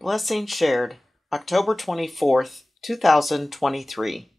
Blessing shared October 24th, 2023.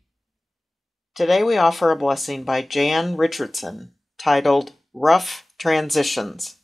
Today we offer a blessing by Jan Richardson titled Rough Transitions.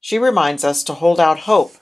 She reminds us to hold out hope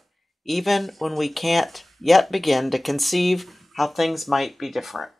even when we can't yet begin to conceive how things might be different.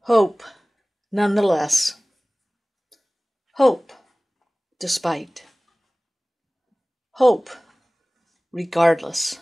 Hope, nonetheless. Hope, despite. Hope, regardless.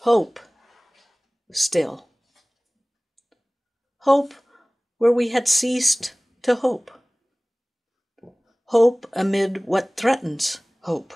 Hope, still. Hope where we had ceased to hope. Hope amid what threatens hope.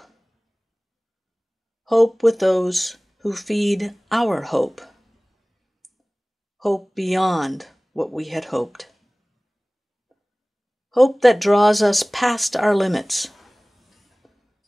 Hope with those who feed our hope. Hope beyond what we had hoped. Hope that draws us past our limits.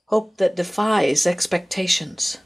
Hope that defies expectations.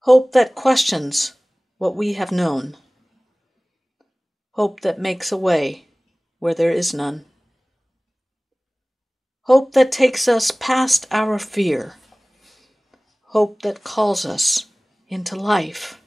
Hope that questions what we have known. Hope that makes a way where there is none. Hope that takes us past our fear. Hope that calls us into life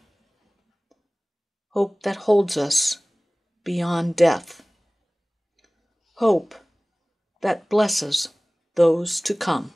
hope that holds us beyond death, hope that blesses those to come.